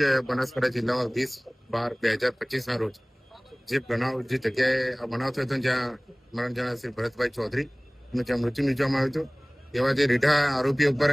કે બનાસકાંઠા જિલ્લામાં વીસ બાર બે હજાર પચીસના રોજ જે બનાવ, જે જગ્યાએ આ બનાવ થયો હતો, જ્યાં મરણ જણા શ્રી ભરતભાઈ ચૌધરી નું જ્યાં મૃત્યુ નીચવામાં આવ્યું હતું, એવા જે રીઢા આરોપી ઉપર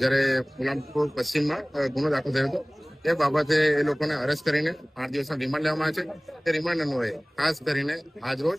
જ્યારે પોલામપુર પશ્ચિમમાં ગુનો દાખલ થયો હતો, એ બાબતે એ લોકોને અરેસ્ટ કરીને આઠ દિવસના રિમાન્ડ લેવામાં આવે છે. તે રિમાન્ડ અન્વયે ખાસ કરીને આજ રોજ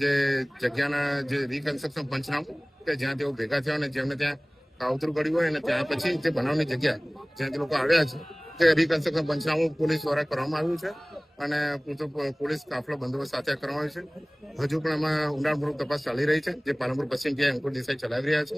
જે જગ્યાના જે રિકન્સ્ટ્રક્શન પંચનામું, કે જ્યાં તેઓ ભેગા થયા અને જેમને ત્યાં કાવતરું કર્યું હોય અને ત્યાં પછી તે બનાવની જગ્યા જ્યાં તે લોકો આવ્યા છે તે રિકન્સ્ટ્રક્શન પંચનામું પોલીસ દ્વારા કરવામાં આવ્યું છે અને પૂરતો પોલીસ કાફલો બંદોબસ્ત સાથે કરવામાં આવ્યો છે. હજુ પણ એમાં ઊંડાણપૂર્વક તપાસ ચાલી રહી છે. જે પાલનપુર પશ્ચિમ જે અંકુર દેસાઈ ચલાવી રહ્યા છે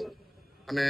અને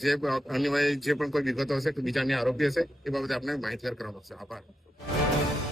જે અન્ય જે પણ કોઈ વિગતો હશે કે બીજાની આરોપી હશે એ બાબતે આપણે માહિતગાર કરવામાં આવશે આભાર.